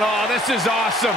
Oh, this is awesome.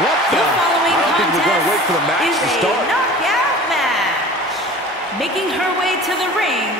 What the? The following I don't think we're going to wait for the match is to a start. knockout match. Making her way to the ring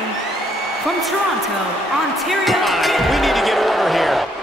from Toronto, Ontario, Come on, Canada. we need to get order here.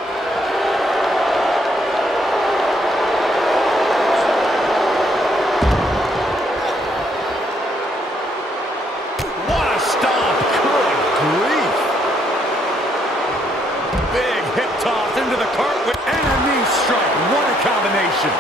是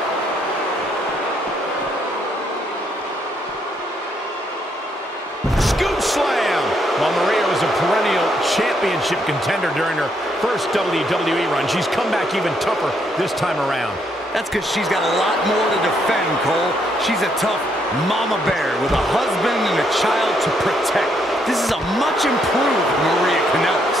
WWE run, she's come back even tougher this time around. That's because she's got a lot more to defend, Cole. She's a tough mama bear with a husband and a child to protect. This is a much improved Maria Kanellis.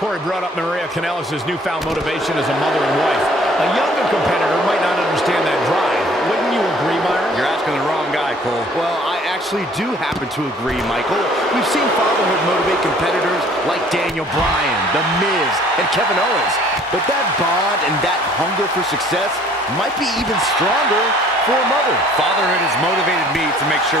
Corey brought up Maria Kanellis' newfound motivation as a mother and wife. A younger competitor might not understand that drive. Wouldn't you agree, Byron? You're asking the wrong guy, Cole. Well, I actually do happen to agree, Michael. We've seen fatherhood motivate competitors like Daniel Bryan, The Miz, and Kevin Owens. But that bond and that hunger for success might be even stronger for a mother. Fatherhood has motivated me to make sure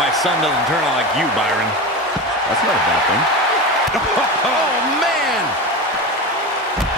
my son doesn't turn out like you, Byron. That's not a bad thing. Oh, man!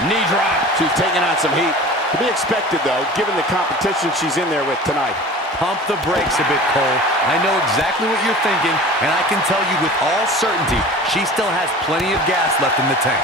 Knee drop. She's taking on some heat. To be expected, though, given the competition she's in there with tonight. Pump the brakes a bit, Cole. I know exactly what you're thinking, and I can tell you with all certainty, she still has plenty of gas left in the tank.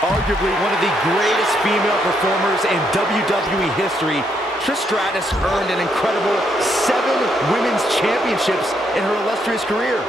Arguably one of the greatest female performers in WWE history, Trish Stratus earned an incredible seven women's championships in her illustrious career.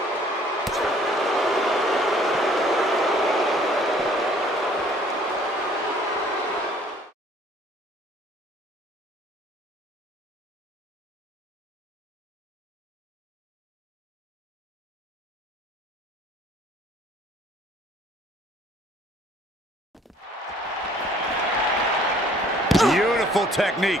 Beautiful technique.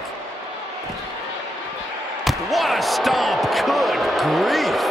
What a stomp. Good grief.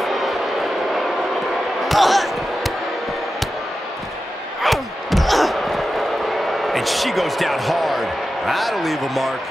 And she goes down hard. That'll leave a mark.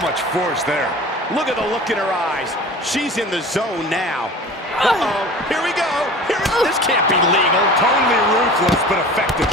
So much force there. Look at the look in her eyes. She's in the zone now. Uh-oh. Here we go. Here, this can't be legal. Totally ruthless, but effective.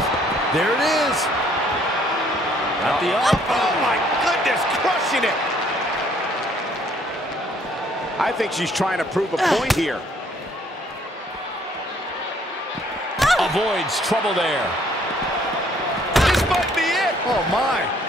There it is. At the Oh, my goodness. Crushing it. I think she's trying to prove a point uh. here. Uh. Avoids trouble there. This might be it. Oh, my.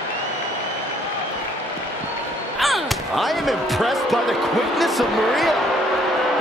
I am impressed by the quickness of Maria.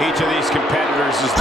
Each of these competitors is...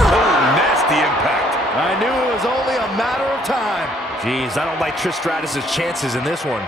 Nasty impact. I knew it was only a matter of time. Jeez, I don't like Trish Stratus' chances in this one.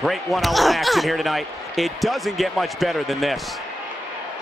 Great one-on-one action here tonight. It doesn't get much better than this.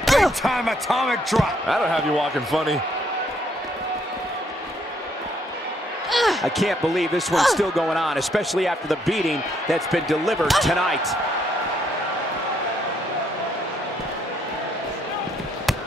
Big time atomic drop. I don't have you walking funny. I can't believe this one's still going on, especially after the beating that's been delivered tonight.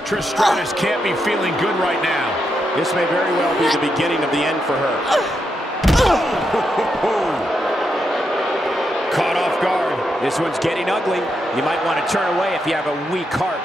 Trish Stratus can't be feeling good right now. This may very well be the beginning of the end for her. Caught off guard. This one's getting ugly. You might want to turn away if you have a weak heart.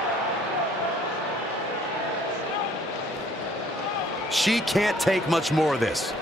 she can't take much more of this.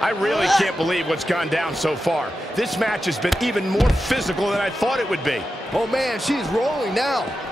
I really can't believe what's gone down so far. This match has been even more physical than I thought it would be. Oh, man, she's rolling now.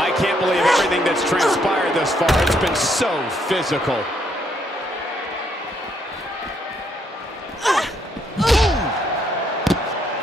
I can't believe everything that's transpired thus far. It's been so physical.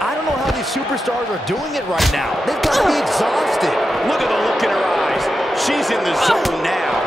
I don't know how these superstars are doing it right now. They've got to be exhausted. Look at the look in her eyes. She's in the zone now.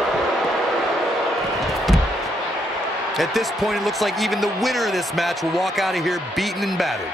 At this point, it looks like even the winner of this match will walk out of here beaten and battered.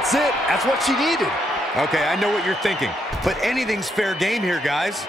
That's it. That's what she needed. Okay, I know what you're thinking, but anything's fair game here, guys.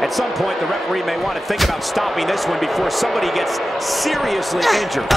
At some point, the referee may want to think about stopping this one before somebody gets seriously injured.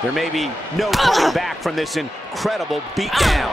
There may be no coming back from this incredible beatdown.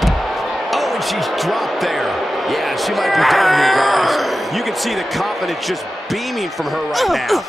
Oh, and she's dropped there. Yeah, she might be done here, guys. You can see the confidence just beaming from her right uh, now.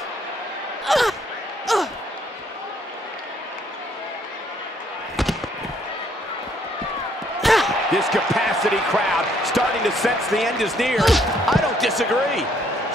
This capacity crowd starting to sense the end is near. I don't disagree.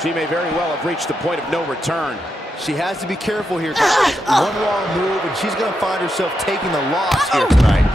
She may very well have reached the point of no return. She has to be careful here. Uh, uh. One wrong move, and she's going to find herself taking the loss here tonight.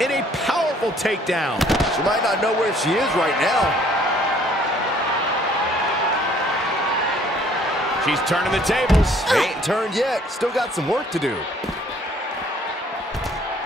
In a powerful takedown. She might not know where she is right now. She's turning the tables. They ain't turned yet. Still got some work to do.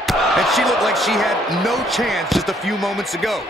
And she looked like she had no chance just a few moments ago.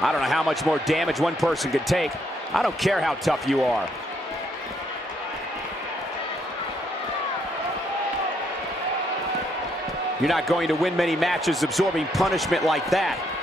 I don't know how much more damage one person could take. I don't care how tough you are. You're not going to win many matches absorbing punishment like that.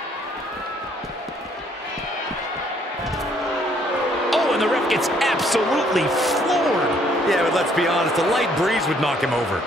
Absolutely floored. Yeah, but let's be honest, a light breeze would knock him over.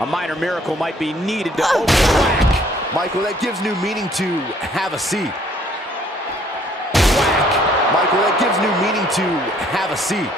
A minor miracle might be needed to oh. open the. Michael, that gives new meaning to have a seat. Whack. Michael, that gives new meaning to have a seat.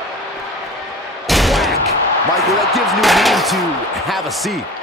Whack. Michael, that gives new meaning to have a seat.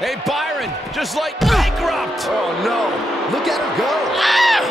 Hey, Byron, just like bankrupt. Oh, no. Look at her go. Ah!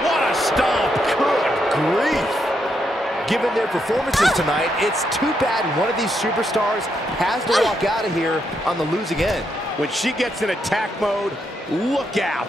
What a stomp. Good grief. Given their performances tonight, it's too bad one of these superstars has to walk out of here on the losing end. When she gets in attack mode, look out.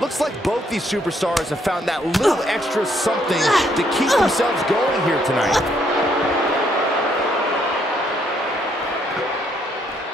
Looks like both these superstars have found that little extra something to keep themselves going here tonight.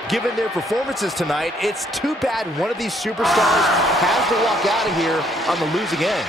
Given their performances tonight, it's too bad one of these superstars has to walk out of here on the losing end.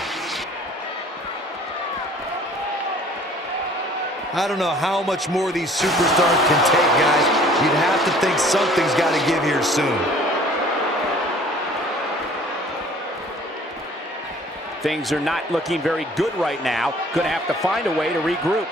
I don't know how much more these superstars can take, guys. You'd have to think something's got to give here soon. Things are not looking very good right now. Going to have to find a way to regroup.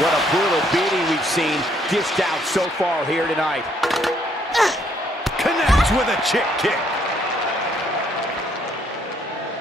What a brutal beating we've seen dished out so far here tonight. Connects with a chick kick.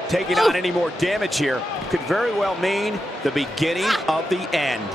Taking on any more damage here could very well mean the beginning of the end.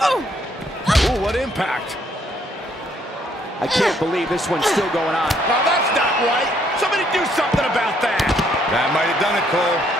Oh, Ooh, what impact. I can't believe this one's still going on. Now that's not right. Somebody do something about that. That might have done it, Cole.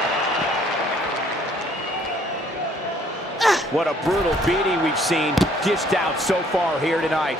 What a brutal beating we've seen dished out so far here tonight.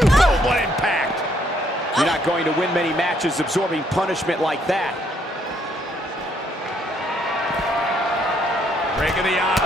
Oh, what impact! You're not going to win many matches absorbing punishment like that. Break of the eye.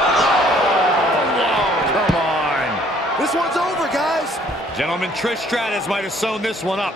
Oh, Come on. This one's over, guys. Gentlemen, Trish Stratus might have sewn this one up.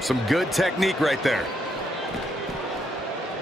Some good technique right there.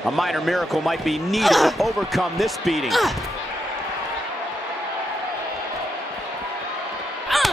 A minor miracle might be needed to overcome this beating.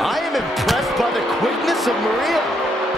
I am impressed by the quickness of Maria.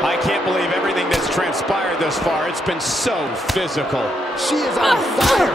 I can't believe everything that's transpired thus far. It's been so physical. She is on fire.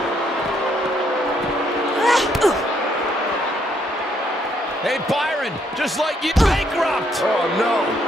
Hey, Byron, just like you bankrupt. Oh, no.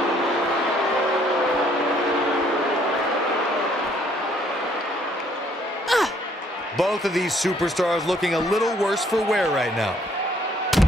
Both of these superstars looking a little worse for wear right now.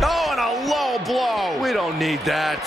Oh, and a low blow. We don't need that.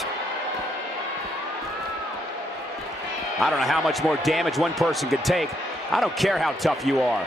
I don't know how much more damage one person could take. I don't care how tough you are.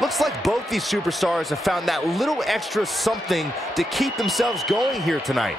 Looks like both these superstars have found that little extra something to keep themselves going here tonight.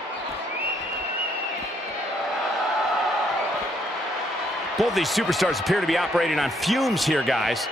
Both these superstars appear to be operating on fumes here, guys.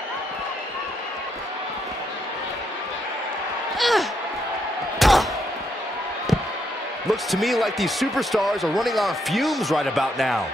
Looks to me like these superstars are running on fumes right about now.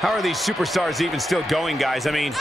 How are these superstars even still going, guys? I mean,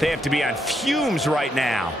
they have to be on fumes right now.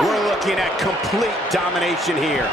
We're looking at complete domination here.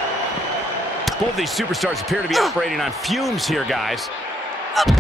Both these superstars appear to be operating on fumes here, guys.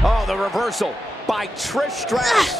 Oh, the reversal by Trish Stratus.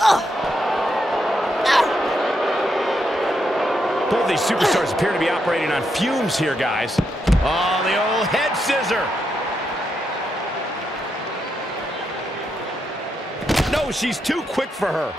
Both these superstars appear to be operating on fumes here, guys. Oh, the old head scissor. No, she's too quick for her.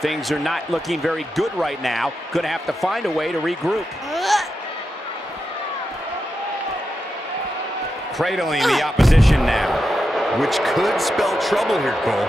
Things are not looking very good right now. Gonna have to find a way to regroup. Cradling the opposition now. Which could spell trouble here, Cole.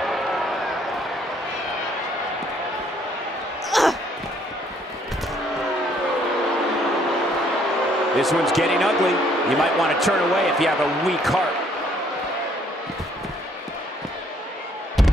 This one's getting ugly. You might want to turn away if you have a weak heart.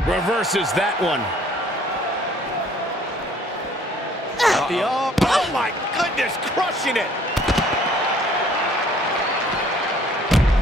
Reverses that one. The, oh, oh my goodness, crushing it.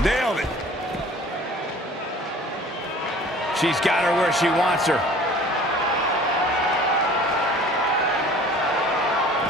Nailed it. She's got her where she wants her.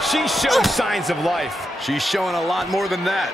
She shows signs of life. She's showing a lot more than that.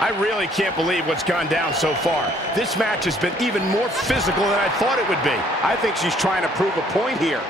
I really can't believe what's gone down so far. This match has been even more physical than I thought it would be. I think she's trying to prove a point here.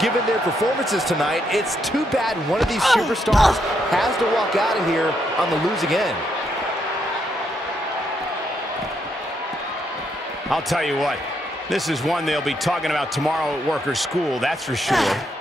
Given their performances tonight, it's too bad one of these superstars has to walk out of here on the losing end. I'll tell you what, this is one they'll be talking about tomorrow at workers' school, that's for sure.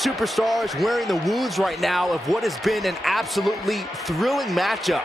superstars wearing the wounds right now of what has been an absolutely thrilling matchup.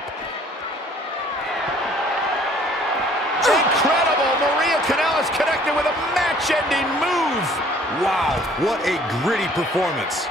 Incredible! Maria Kanellis connected with a match-ending move. Wow, what a gritty performance.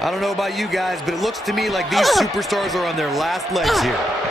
I don't know about you guys, but it looks to me like these superstars are on their last legs here.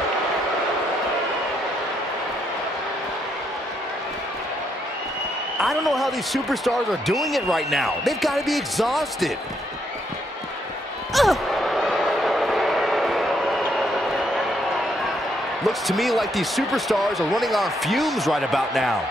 I don't know how these superstars are doing it right now. They've got to be exhausted. Looks to me like these superstars are running on fumes right about now.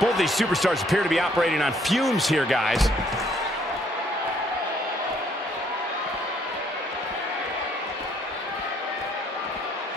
Both these superstars appear to be operating on fumes here, guys.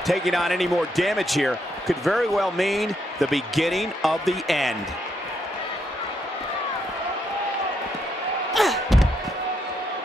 Taking on any more damage here could very well mean the beginning of the end.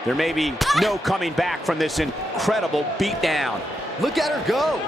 There may be no coming back from this incredible beatdown. Look at her go.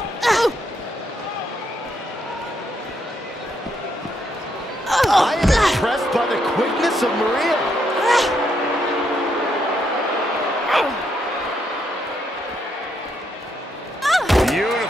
I am impressed by the quickness of Maria.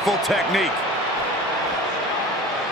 Beautiful technique.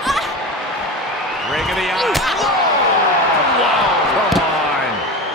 Ah! Ring of the eye. Oh! Come on.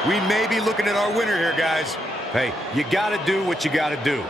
We may be looking at our winner here, guys. Hey, you got to do what you got to do.